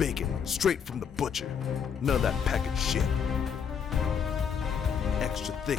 bacon straight from the butcher. None of that packaged shit. Extra thick.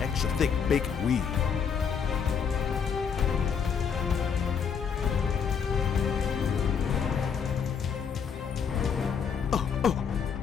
Extra thick bacon weave.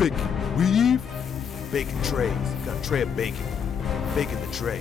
Bacon weave. Bacon trays. Got a tray of bacon. Bacon the tray.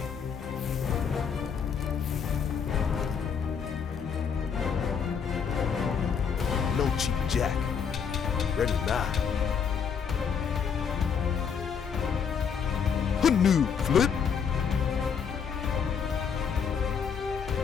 No cheap jack. Ready now. A new flip.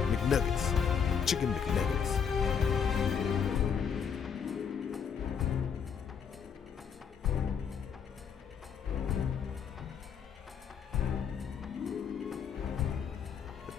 McNuggets. Chicken McNuggets.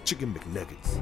Chicken McNuggets.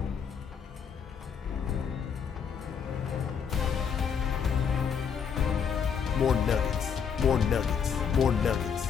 More nuggets. More nuggets. More nuggets.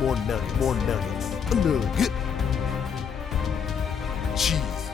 More nuggets. More nuggets. A nugget. Cheese.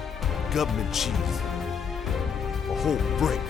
Government cheese. A whole brick.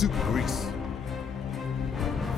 Super grease.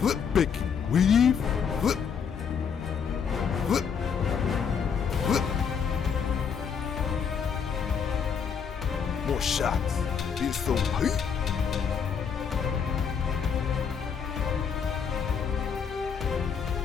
Flip bacon. Weave. Flip. Flip. Flip. More shots. It's so hot.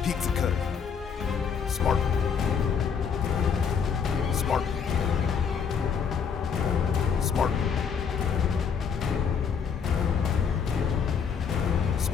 Pizza cutter. Smart. Smart.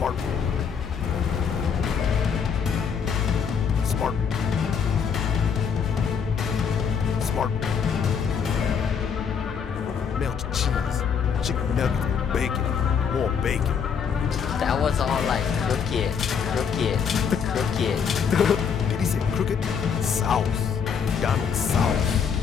Smart. Smart. Smart. Melted cheese, chicken nuggets, bacon, more bacon. That was all like crooked, crooked, crooked. Did he say crooked? Sauce. Donald sauce.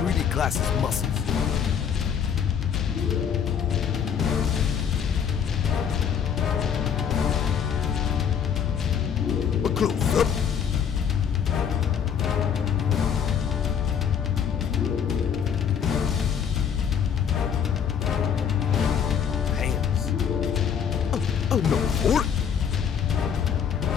3D glasses muscles. Oh, no.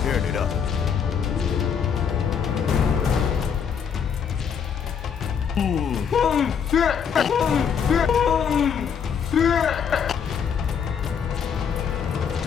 Tearing it up.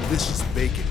Delicious bacon.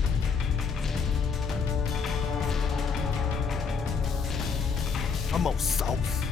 I'm on sauce.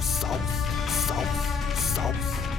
Sauce. Sauce. Sauce.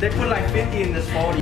They put like 50 in this 40.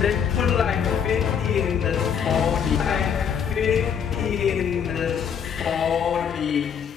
They put like 50 in this 40. Like 50 in this 40.